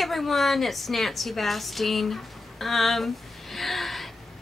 everyone, it's Nancy Vastine. Um,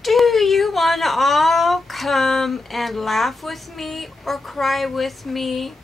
do you want to all come and laugh with me or cry with me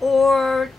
or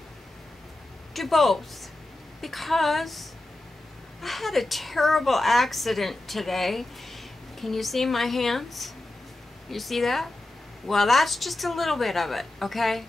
do both? Because I had a terrible accident today. Can you see my hands? You see that? Well, that's just a little bit of it, okay?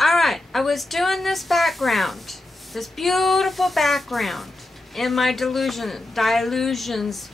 Alright, I was doing this background this beautiful background in my Dylusion Dylusions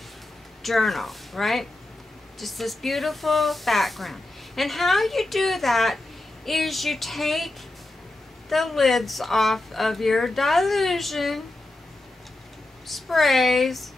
journal, right? Just this beautiful background. And how you do that is you take the lids off of your Dylusion sprays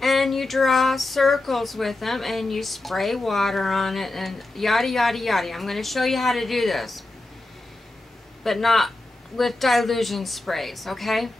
and you draw circles with them and you spray water on it and yada yada yada. I'm going to show you how to do this. But not with Dylusion sprays, okay?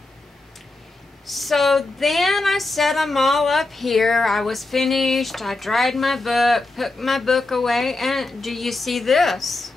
So then I set them all up here. I was finished. I dried my book, put my book away, and do you see this?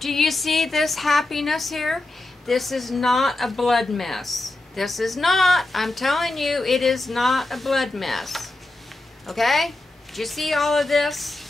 Do you see this happiness here? This is not a blood mess. This is not, I'm telling you, it is not a blood mess. Okay? Do you see all of this?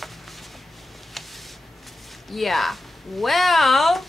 Yeah. Well,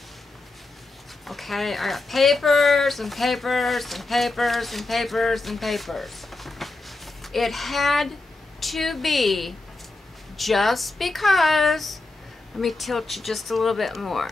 Okay, I got papers and papers and papers and papers and papers. It had to be just because, let me tilt you just a little bit more.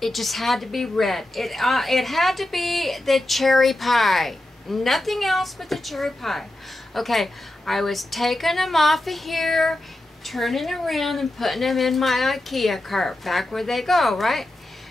It just had to be red. It, uh, it had to be the cherry pie. Nothing else but the cherry pie. Okay, I was taking them off of here turning around and putting them in my Ikea cart, back where they go, right?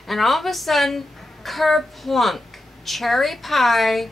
And all of a sudden, kerplunk, cherry pie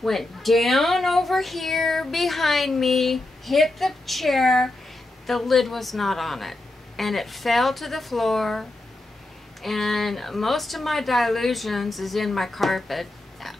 went down over here behind me, hit the chair. The lid was not on it. And it fell to the floor. And most of my Dylusions is in my carpet.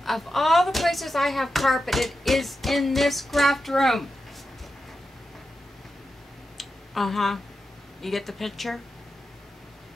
Of all the places I have carpet, it is in this craft room. Uh-huh. You get the picture?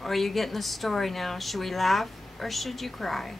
Or are you getting the story now? Should we laugh or should you cry?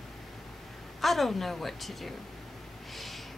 I don't know what to do.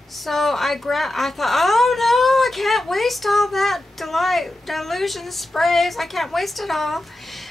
So I gra I thought, oh no, I can't waste all that delight Dylusion sprays. I can't waste it all.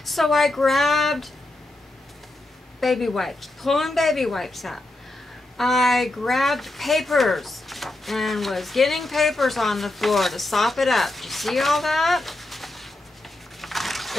So I grabbed baby wipes, pulling baby wipes out. I grabbed papers and was getting papers on the floor to sop it up. Do you see all that?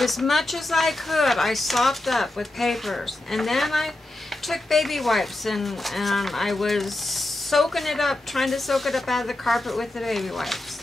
As much as I could, I sopped up with papers. And then I took baby wipes and, and I was soaking it up, trying to soak it up out of the carpet with the baby wipes.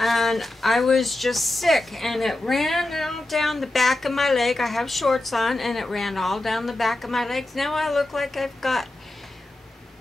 And I was just sick and it ran all down the back of my leg. I have shorts on and it ran all down the back of my legs. Now I look like I've got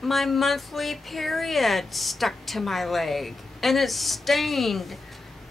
my monthly period stuck to my leg. And it's stained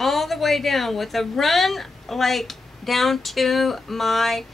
all the way down with a run like down to my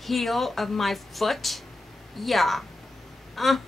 heel of my foot. Yeah.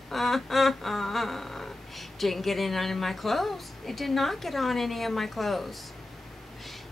Didn't get in on my clothes. It did not get on any of my clothes.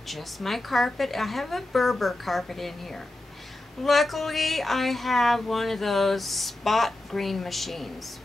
Just my carpet. I have a Berber carpet in here. Luckily, I have one of those spot green machines.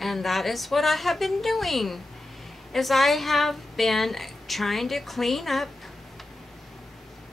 And that is what I have been doing is I have been trying to clean up,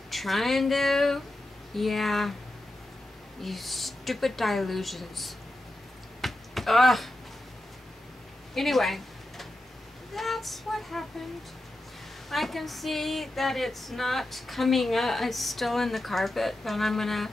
trying to, yeah, you stupid Dylusions. Ugh. Anyway, that's what happened. I can see that it's not coming up. It's still in the carpet, but I'm going to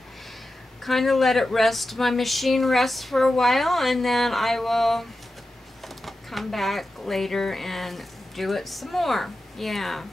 kind of let it rest. My machine rest for a while, and then I will come back later and do it some more. Yeah.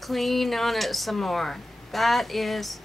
Clean on it some more. That is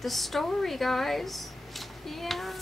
the story, guys. Yeah.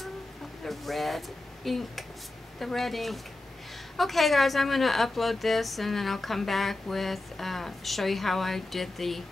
The red ink. The red ink. Okay, guys, I'm going to upload this and then I'll come back with, uh, show you how I did the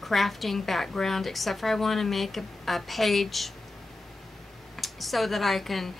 crafting background, except for I want to make a, a page so that I can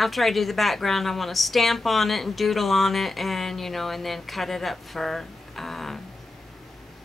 after I do the background, I want to stamp on it and doodle on it and, you know, and then cut it up for uh,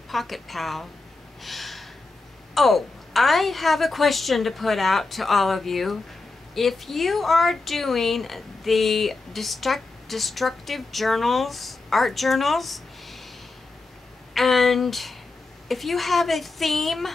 Pocket Pal. Oh, I have a question to put out to all of you. If you are doing the destruct, destructive journals, art journals, and if you have a theme,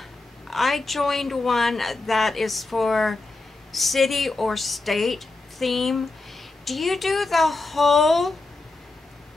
I joined one that is for city or state theme. Do you do the whole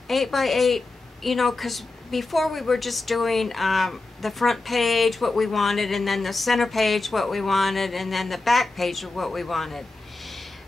8 by 8 you know, because before we were just doing um, the front page, what we wanted, and then the center page, what we wanted, and then the back page of what we wanted.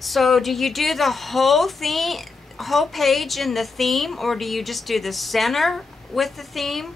So do you do the whole theme, whole page in the theme, or do you just do the center with the theme?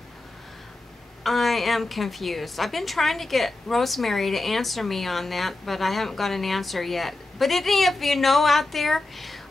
I am confused. I've been trying to get Rosemary to answer me on that, but I haven't got an answer yet. But any of you know out there,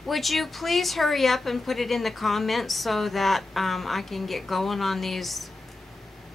would you please hurry up and put it in the comments so that um, I can get going on these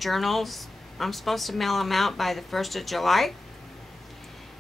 journals? I'm supposed to mail them out by the 1st of July.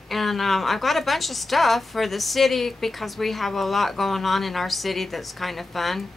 And um, I've got a bunch of stuff for the city because we have a lot going on in our city that's kind of fun.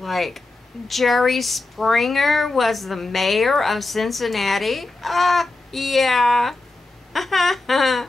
Like Jerry Springer was the mayor of Cincinnati. Uh, yeah.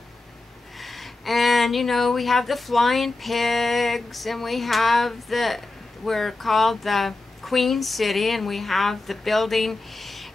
and you know, we have the flying pigs and we have the, we're called the Queen City and we have the building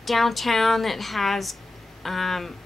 downtown that has um,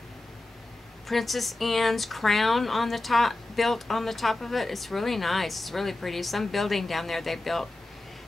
Princess Anne's crown on the top, built on the top of it. It's really nice. It's really pretty. Some building down there they built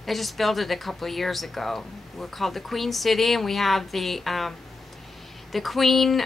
they just built it a couple of years ago. We're called the Queen City, and we have the um, the Queen.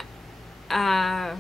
Uh,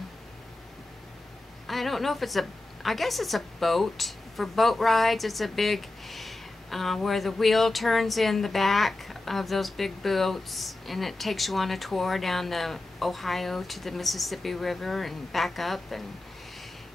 I don't know if it's a. I guess it's a boat for boat rides. It's a big uh, where the wheel turns in the back of those big boats, and it takes you on a tour down the Ohio to the Mississippi River and back up and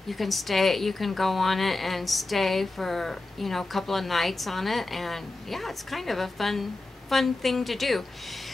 you can stay you can go on it and stay for you know a couple of nights on it and yeah it's kind of a fun fun thing to do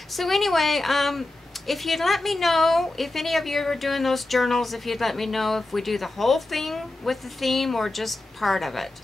so anyway um if you'd let me know if any of you are doing those journals if you'd let me know if we do the whole thing with the theme or just part of it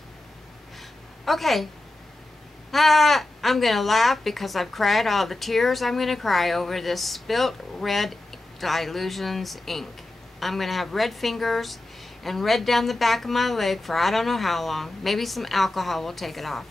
okay uh, I'm gonna laugh because I've cried all the tears I'm gonna cry over this spilt red Dylusions ink I'm gonna have red fingers and red down the back of my leg for I don't know how long. Maybe some alcohol will take it off.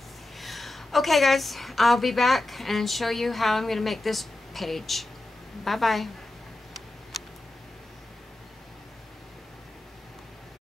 Okay guys, I'll be back and show you how I'm going to make this page. 拜拜。